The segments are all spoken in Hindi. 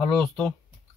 हेलो दोस्तों,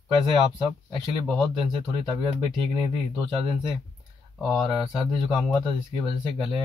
कैसे आप सब? एक्चुअली बहुत दिन से थोड़ी तबीयत भी ठीक नहीं थी, दो चार दिन से। और सर्दी जुकाम हुआ था, जिसकी वजह से गले,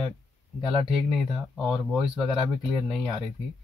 गला ठीक नहीं था और वॉइस वगैरह भी क्लियर नहीं आ रही थी।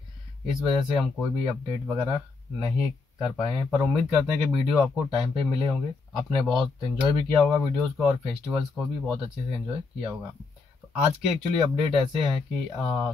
इस वजह से हम कोई भी अपडेट वगैरह नहीं कर पाए हैं। पर उम्मीद करते हैं कि वीडियो आपको टाइम पे मिले होंगे। आपने बहुत इन्जॉय भी किया होगा वीडियोज़ को और फेस्टिवल्स को भी बहुत अच्छे से इन्जॉय किया होगा। तो आज के एक्चुअली अपडेट ऐसे हैं कि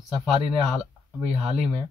सफारी ने हाल, अभी हाल ही में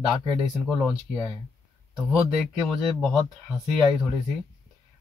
डाक एडिशन को लॉन्च किया है। तो वो देख के मुझे बहुत हँसी आई थोड़ी सी।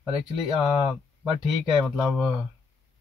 पर एक्चुअली बट ठीक है मतलब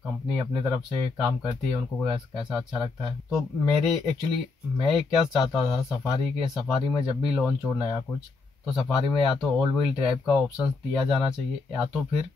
कंपनी अपनी तरफ़ से काम करती है, उनको कैसा अच्छा लगता है। तो मेरे एक्चुअली मैं क्या चाहता था सफारी के सफारी में जब भी लॉन्च हो नया कुछ तो सफारी में या तो ऑल व्हील ड्राइव का ऑप्शन दिया जाना चाहिए, या तो फिर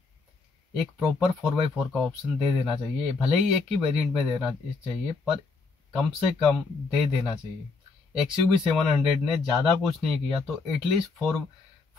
एक प्रॉपर फोर बाई फोर का ऑप्शन दे देना चाहिए। भले ही एक ही वेरिएंट में देना चाहिए, पर कम से कम दे देना चाहिए। एक्स यू सेवन हंड्रेड ने ज़्यादा कुछ नहीं किया तो at least four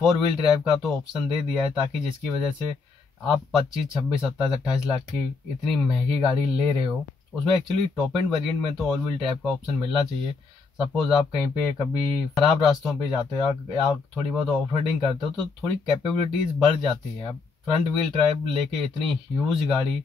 four wheel drive का तो ऑप्शन दे दिया है, ताकि जिसकी वजह से आप पच्चीस, छब्बीस, सत्ताईस, अट्ठाईस लाख की इतनी महँगी गाड़ी ले रहे हो। उसमें एक्चुअली टॉप एंड वेरिएंट में तो ऑल व्हील ड्राइव का ऑप्शन मिलना चाहिए। सपोज़ आप कहीं पे कभी खराब रास्तों पे जाते हो, या थोड़ी बहुत ऑफ़ करते हो तो थोड़ी कैपेबिलिटीज बढ़ जाती है। अब फ्रंट व्हील ड्राइव लेके इतनी ह्यूज गाड़ी,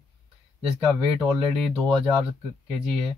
जिसका वेट ऑलरेडी 2000 केजी है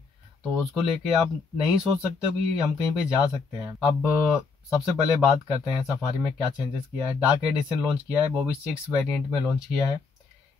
तो उसको लेके आप नहीं सोच सकते हो कि हम कहीं पे जा सकते हैं। अब, सबसे पहले बात करते हैं सफारी में क्या चेंजेस किया है। डार्क एडिशन लॉन्च किया है, वो भी सिक्स वेरिएंट में लॉन्च किया है।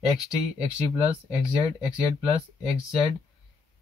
X T X T plus X Z X Z plus X Z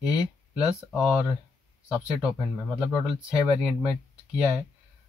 A plus और सबसे टॉप एंड में मतलब टोटल छः वेरिएंट में किया है।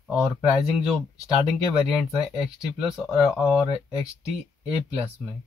और प्राइसिंग जो स्टार्टिंग के वेरिएंट्स हैं एक्स टी प्लस और एक्स टी ए प्लस में।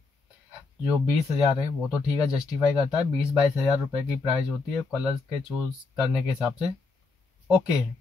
जो बीस हज़ार है, वो तो ठीक है जस्टिफाई करता है। बीस बाईस हज़ार रुपये की प्राइस होती है कलर्स के चूज़ करने के हिसाब से। ओके है।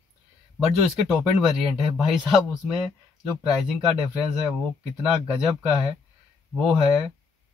बट जो इसके टॉप एंड वेरिएंट है, भाई साहब, उसमें जो प्राइसिंग का डिफरेंस है, वो कितना गजब का है। वो है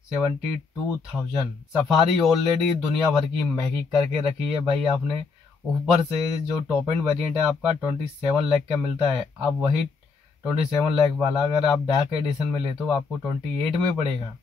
seventy two thousand Safari already दुनिया भर की महँगी करके रखी है भाई आपने। ऊपर से जो टॉप एंड वेरिएंट है, आपका ट्वेंटी सेवन लैख का मिलता है। अब वही ट्वेंटी सेवन लैख वाला, अगर आप डार्क एडिशन में ले तो आपको ट्वेंटी एट में पड़ेगा।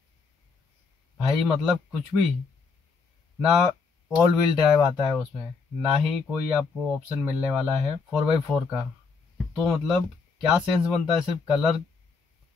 भाई मतलब कुछ भी, ना ऑल व्हील ड्राइव आता है उसमें, ना ही कोई आपको ऑप्शन मिलने वाला है फोर बाई फोर का। तो मतलब क्या सेंस बनता है सिर्फ़ कलर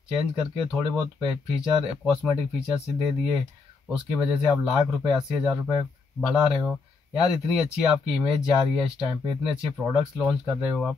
चेंज करके थोड़े बहुत फीचर कॉस्मेटिक फीचर्स दे दिए, उसकी वजह से आप लाख रुपए, अस्सी हज़ार रुपये बढ़ा रहे हो। यार, इतनी अच्छी आपकी इमेज जा रही है इस टाइम पे, इतने अच्छे प्रोडक्ट्स लॉन्च कर रहे हो आप।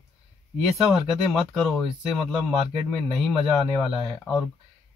ये सब हरकतें मत करो, इससे मतलब मार्केट में नहीं मज़ा आने वाला है। और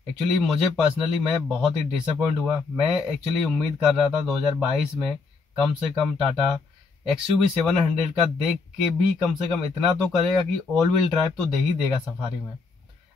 एक्चुअली मुझे पर्सनली मैं बहुत ही डिसअपॉइंट हुआ। मैं एक्चुअली उम्मीद कर रहा था 2022 में कम से कम Tata X U seven hundred का देख के भी कम से कम इतना तो करेगा कि ऑल व्हील ड्राइव तो दे ही देगा सफारी में,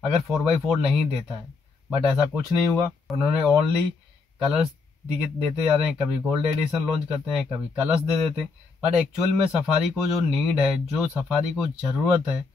अगर फोर बाई फोर नहीं देता है। बट ऐसा कुछ नहीं हुआ। उन्होंने ओनली कलर्स देते जा रहे हैं। कभी गोल्ड एडिशन लॉन्च करते हैं, कभी कलर्स दे देते हैं। बट एक्चुअल में सफारी को जो नीड है, जो सफारी को ज़रूरत है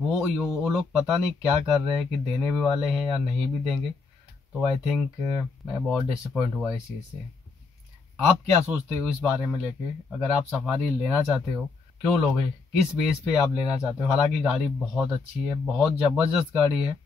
वो यो, वो लोग पता नहीं क्या कर रहे हैं, कि देने भी वाले हैं या नहीं भी देंगे। तो आई थिंक मैं बहुत डिसअपॉइंट हुआ इस चीज़ से। आप क्या सोचते हो इस बारे में लेके? अगर आप सफारी लेना चाहते हो, क्यों लोगे? किस बेस पे आप लेना चाहते हो? हालाँकि गाड़ी बहुत अच्छी है, बहुत ज़बरदस्त गाड़ी है,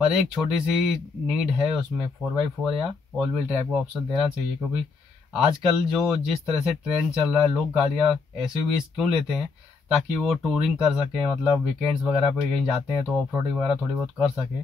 पर एक छोटी सी नीड है उसमें फोर बाई फोर या ऑल व्हील ड्राइव का ऑप्शन देना चाहिए, क्योंकि आजकल जो जिस तरह से ट्रेंड चल रहा है, लोग गाड़ियाँ एस क्यों लेते हैं? ताकि वो टूरिंग कर सकें मतलब वीकेंड्स वगैरह पे कहीं जाते हैं तो ऑफ़ वगैरह थोड़ी बहुत कर सके।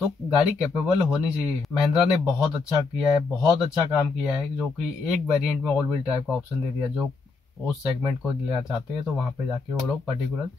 तो गाड़ी कैपेबल होनी चाहिए। महिंद्रा ने बहुत अच्छा किया है, बहुत अच्छा काम किया है, जो कि एक वेरिएंट में ऑल व्हील ड्राइव का ऑप्शन दे दिया। जो उस सेगमेंट को लेना चाहते हैं तो वहाँ पे जाके वो लोग पर्टिकुलर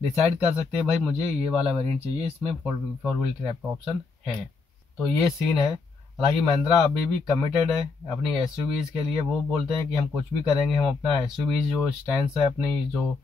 डिसाइड कर सकते हैं, भाई, मुझे ये वाला वेरिएंट चाहिए, इसमें फोर व्हील ड्राइव का ऑप्शन है। तो ये सीन है। हालाँकि महिंद्रा अभी भी कमिटेड है अपनी एस के लिए। वो बोलते हैं कि हम कुछ भी करेंगे, हम अपना एस जो स्टैंड है, अपनी जो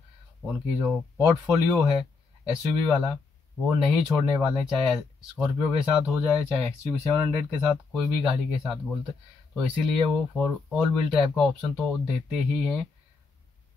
उनकी जो पोर्टफोलियो है एस वाला, वो नहीं छोड़ने वाले, चाहे स्कॉर्पियो के साथ हो जाए, चाहे एक्स यू सेवन हंड्रेड के साथ, कोई भी गाड़ी के साथ बोलते। तो इसीलिए वो फॉर ऑल व्हील टाइप का ऑप्शन तो देते ही हैं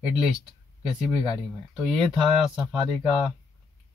एटलीस्ट किसी भी गाड़ी में। तो ये था सफारी का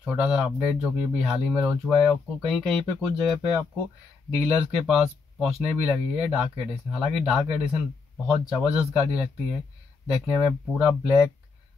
छोटा सा अपडेट जो कि अभी हाल ही में लॉन्च हुआ है। आपको कहीं कहीं पे कुछ जगह पे आपको डीलर्स के पास पहुँचने भी लगी है डार्क एडिशन हालाँकि डार्क एडिशन बहुत ज़बरदस्त गाड़ी लगती है। देखने में पूरा ब्लैक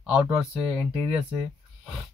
आउटडोर से इंटीरियर से।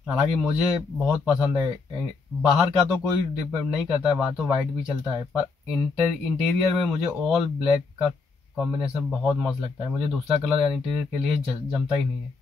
हालाँकि मुझे बहुत पसंद है। बाहर का तो कोई डिपेंड नहीं करता है, बाहर तो वाइट भी चलता है। पर इंटर इंटीरियर में मुझे ऑल ब्लैक का कॉम्बिनेशन बहुत मस्त लगता है। मुझे दूसरा कलर इंटीरियर के लिए जमता ही नहीं है।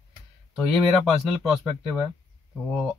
तो ये मेरा पर्सनल प्रोस्पेक्टिव है। तो वो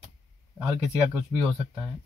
हर किसी का कुछ भी हो सकता है।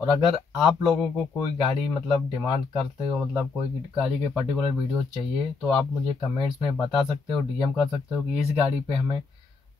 और अगर आप लोगों को कोई गाड़ी मतलब डिमांड करते हो मतलब कोई गाड़ी के पर्टिकुलर वीडियो चाहिए तो आप मुझे कमेंट्स में बता सकते हो डीएम कर सकते हो कि इस गाड़ी पे हमें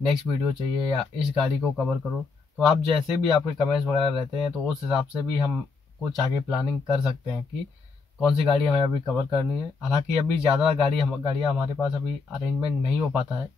नेक्स्ट वीडियो चाहिए या इस गाड़ी को कवर करो। तो आप जैसे भी आपके कमेंट्स वगैरह रहते हैं तो उस हिसाब से भी हम कुछ आगे प्लानिंग कर सकते हैं कि कौन सी गाड़ी हमें अभी कवर करनी है। हालाँकि अभी ज़्यादा गाड़ी हम, गाड़ियाँ हमारे पास अभी अरेंजमेंट नहीं हो पाता है।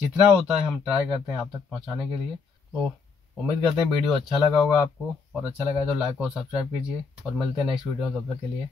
जितना होता है हम ट्राई करते हैं आप तक पहुँचाने के लिए। तो उम्मीद करते हैं वीडियो अच्छा लगा होगा आपको। और अच्छा लगा तो लाइक और सब्सक्राइब कीजिए। और मिलते हैं नेक्स्ट वीडियो में, तब तक के लिए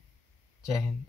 जय हिंद।